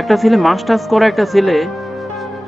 একটা ছেলে মাস্টার্স করা একটা ছেলে,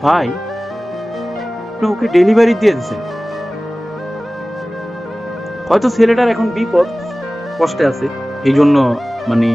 ভাই ওকে ডেলিভারি দিয়ে দিয়েছেন হয়তো ছেলেটার এখন বিপদ, কষ্টে আছে, এই জন্য মানে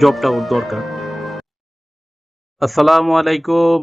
জবটা ওর দরকার। আসসালামু আলাইকুম।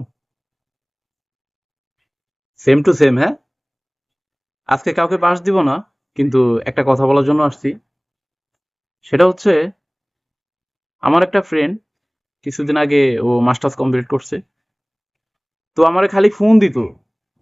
সেম টু সেম হ্যাঁ? আজকে কাউকে পাশ দিব না, কিন্তু একটা কথা বলার জন্য আসছি। সেটা হচ্ছে, আমার একটা ফ্রেন্ড কিছুদিন আগে ও মাস্টার্স কমপ্লিট করছে। তো আমার খালি ফোন দিত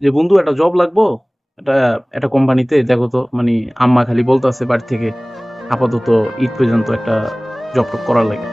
যে, বন্ধু, একটা জব লাগবো? একটা একটা কোম্পানিতে দেখো তো মানে আম্মা খালি বলতে আছে বাড়ি থেকে আপাতত ঈদ পর্যন্ত একটা জব টপ করার লাগে।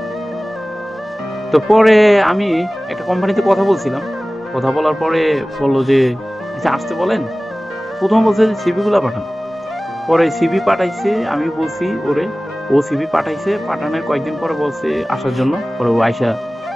তো পরে আমি একটা কোম্পানিতে কথা বলছিলাম। কথা বলার পরে বলল যে আসতে বলেন? প্রথম বলছে যে, সিভিগুলো পাঠান। পরে সিভি পাঠাইছে, আমি বলছি, ওরে, ও সিভি পাঠাইছে, পাঠানোর কয়েকদিন পরে বলছে আসার জন্য। পরে ও আইসা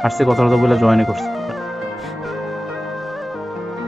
আসছে, কথা কথা বলে জয়েন করছে।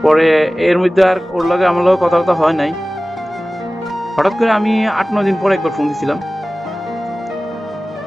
পরে এর মধ্যে আর ওর লগে আমার লগে কথা হয় নাই। হঠাৎ করে আমি আট, নয় দিন পরে একবার ফোন দিছিলাম।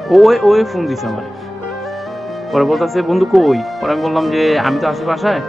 ও ও ফোন দিছে আমার। পরে বলতেছে, বন্ধু কই? পরে আমি বললাম যে, আমি তো আছি বাসায়।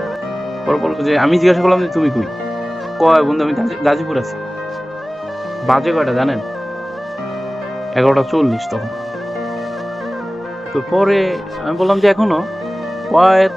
পরে বলল যে, আমি জিজ্ঞাসা করলাম যে, তুমি কই? কয় বন্ধু, আমি গাজী- গাজীপুর আছি। বাজে কয়টা জানেন? এগারোটা চল্লিশ তখন। তো পরে আমি বললাম যে এখনও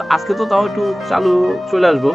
আজকে তো তাও একটু চালু চলে আসব,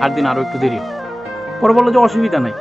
আট দিন আরও একটু দেরি পরে বলল যে অসুবিধা নাই।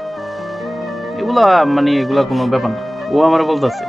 এগুলা মানে এগুলা কোনো ব্যাপার না, ও আমার বলতেছে।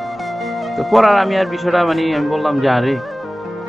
তো পর আর আমি আর বিষয়টা মানে আমি বললাম যে আরে,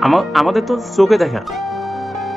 আমা- আমাদের তো চোখে দেখা।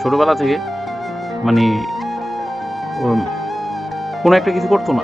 ছোটবেলা থেকে মানে কোনো একটা কিছু করতো না,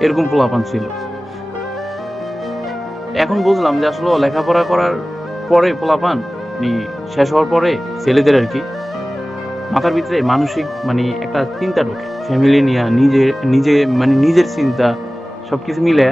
এরকম পোলাপান ছিল। এখন বুঝলাম যে আসলে লেখাপড়া করার পরে পোলাপান মানে শেষ হওয়ার পরে ছেলেদের আর কি। মাথার ভিতরে মানসিক মানে একটা চিন্তা ঢোকে। ফ্যামিলি নিয়ে, নিজে নিজে মানে নিজের চিন্তা, সবকিছু মিলে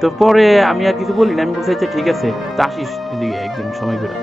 তো পরে আমি আর কিছু বলি না, আমি বলছি আচ্ছা ঠিক আছে, তা আসিস এদিকে একদিন সময় করে।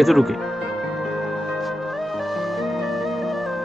এতটুকে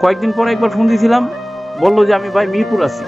কয়েকদিন পরে একবার ফোন দিয়েছিলাম বলল যে, আমি ভাই মিরপুর আছি।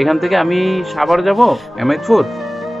এখান থেকে আমি সাভার যাব এমএইচপুর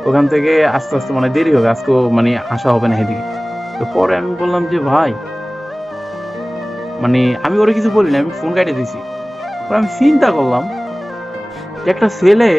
ওখান থেকে আস্তে আস্তে মানে দেরি হবে আজকেও মানে আসা হবে না এদিকে। তো পরে আমি বললাম যে, ভাই মানে আমি ওরে কিছু বলি না, আমি ফোন কাটে দিছি। পরে আমি চিন্তা করলাম যে একটা ছেলে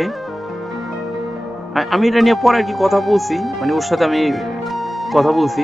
আমি এটা নিয়ে পরে আর কি কথা বলছি মানে ওর সাথে আমি কথা বলছি।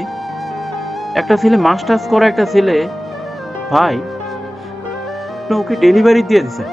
একটা ছেলে মাস্টার্স করা একটা ছেলে, ভাই ওকে ডেলিভারি দিয়ে দিছেন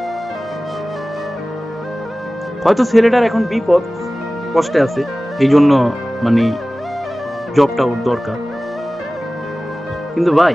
হয়তো ছেলেটার এখন বিপদ। কষ্টে আছে এই জন্য মানে জবটা ওর দরকার। কিন্তু ভাই,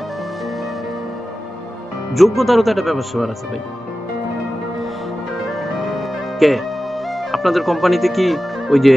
যোগ্যতারও তো একটা ব্যাপার আছে ভাই। কে? আপনাদের কোম্পানিতে কি ওই যে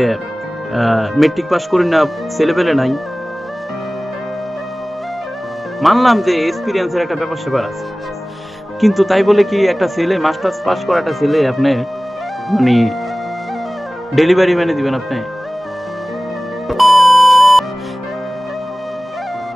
মেট্রিক পাস করে না ছেলে পেলে নাই? মানলাম যে এক্সপিরিয়েন্সের একটা ব্যাপার স্যাপার আছে। কিন্তু তাই বলে কি একটা ছেলে মাস্টার্স পাস করা একটা ছেলে আপনি মানে ডেলিভারি ম্যানে দিবেন আপনি।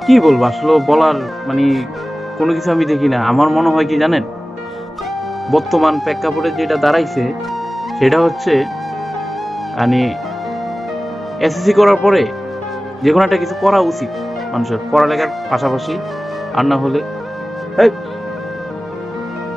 কি বলব, আসলে বলার মানে কোনো কিছু আমি দেখি না। আমার মনে হয় কি জানেন, বর্তমান প্রেক্ষাপটে যেটা দাঁড়াইছে, সেটা হচ্ছে মানে এসএসসি করার পরে যে কোনো একটা কিছু করা উচিত মানুষের, পড়ালেখার পাশাপাশি, আর না হলে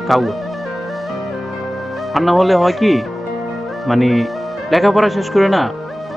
কাউ আর না হলে হয় কি মানে লেখাপড়া শেষ করে না,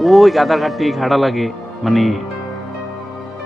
ওই গাদার ঘাটটি খাড়া লাগে মানে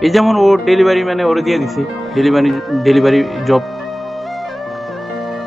এই যেমন ও ডেলিভারি ম্যানে ওরে দিয়ে দিছে ডেলিভারি ডেলিভারি জব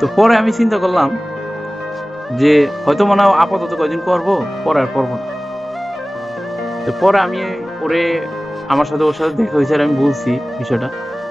তো পরে আমি চিন্তা করলাম যে হয়তো মনে হয় আপাতত কয়দিন করব, পরে আর করব না। তো পরে আমি ওরে, আমার সাথে ওর সাথে দেখা হয়েছে আর আমি বলছি বিষয়টা।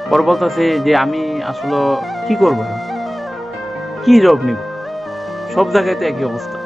পরে বলতেছে যে আমি আসলে কি করব কি জব নিব? সব জায়গায় তো একই অবস্থা।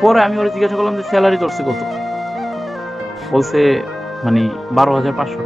পরে আমি ওরা জিজ্ঞাসা করলাম যে স্যালারি করছে কত? বলছে মানে বারো হাজার পাঁচশো।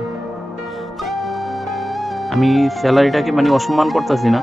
আমি স্যালারিটাকে মানে অসম্মান করতেছি না,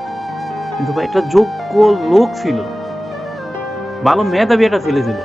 কিন্তু ভাই একটা যোগ্য লোক ছিল। ভালো মেধাবী একটা ছেলে ছিল।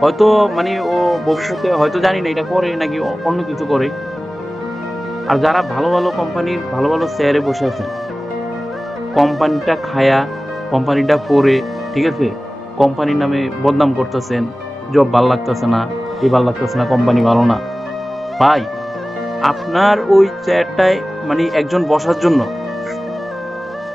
হয়তো মানে ও ভবিষ্যতে হয়তো জানি না এটা করে নাকি অন্য কিছু করে। আর যারা ভালো ভালো কোম্পানির ভালো ভালো শেয়ারে বসে আছেন কোম্পানিটা খায়া কোম্পানিটা পরে ঠিক আছে? কোম্পানির নামে বদনাম করতেছেন জব ভালো লাগতেছে না, এই ভালো লাগতেছে না, কোম্পানি ভালো না। ভাই, আপনার ওই চেয়ারটায় মানে একজন বসার জন্য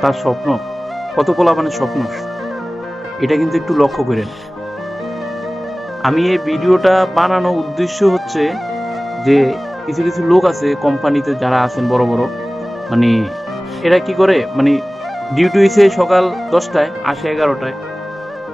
তার স্বপ্ন, কত পোলাপানের স্বপ্ন, এটা কিন্তু একটু লক্ষ্য করেন। আমি এই ভিডিওটা বানানোর উদ্দেশ্য হচ্ছে যে কিছু কিছু লোক আছে কোম্পানিতে যারা আছেন বড় বড় মানে এরা কি করে মানে ডিউটি হয়েছে সকাল দশটায়, আসে এগারোটায়।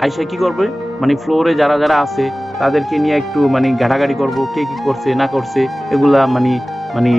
আইসা কি করবে? মানে ফ্লোরে যারা যারা আছে, তাদেরকে নিয়ে একটু মানে ঘাটাঘাটি করব, কে কি করছে, না করছে, এগুলা মানে মানে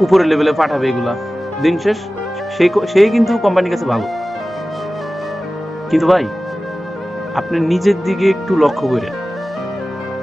উপরের লেভেলে পাঠাবে এগুলা। দিন শেষ সেই সেই কিন্তু কোম্পানির কাছে ভালো। কিন্তু ভাই, আপনি নিজের দিকে একটু লক্ষ্য করেন।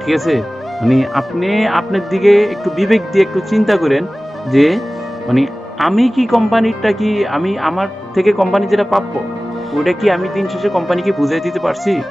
ঠিক আছে? মানে আপনি, আপনার দিকে একটু বিবেক দিয়ে একটু চিন্তা করেন যে মানে আমি কি কোম্পানিটা কি, আমি আমার থেকে কোম্পানি যেটা প্রাপ্য ওটা কি আমি দিন শেষে কোম্পানিকে বুঝিয়ে দিতে পারছি?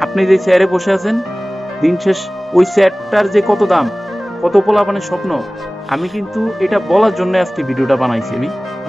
আপনি যে চেয়ারে বসে আছেন, দিন শেষ ওই চেয়ারটার যে কত দাম, কত পোলাপানের স্বপ্ন, আমি কিন্তু এটা বলার জন্য আজকে ভিডিওটা বানাইছি আমি।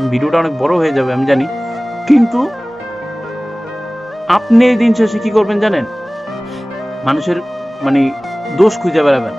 ভিডিওটা অনেক বড় হয়ে যাবে, আমি জানি। কিন্তু আপনি এই দিন শেষে কি করবেন জানেন? মানুষের মানে দোষ খুঁজে বেড়াবেন।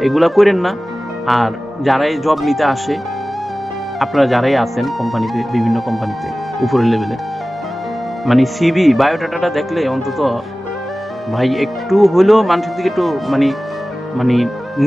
এগুলা করেন না। আর যারাই জব নিতে আসে আপনারা যারাই আছেন কোম্পানিতে, বিভিন্ন কোম্পানিতে, উপরের লেভেলে মানে সিবি বায়োডাটাটা দেখলে অন্তত ভাই একটু হলেও মানুষের দিকে একটু মানে মানে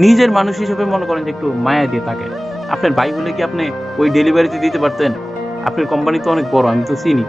নিজের মানুষ হিসেবে মনে করেন যে একটু মায়া দিয়ে তাকে আপনার ভাই বলে কি আপনি ওই ডেলিভারিতে দিতে পারতেন? আপনার কোম্পানি তো অনেক বড়, আমি তো চিনি।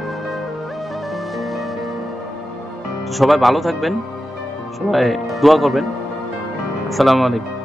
সবাই ভালো থাকবেন, সবাই দোয়া করবেন। আসসালামু আলাইকুম।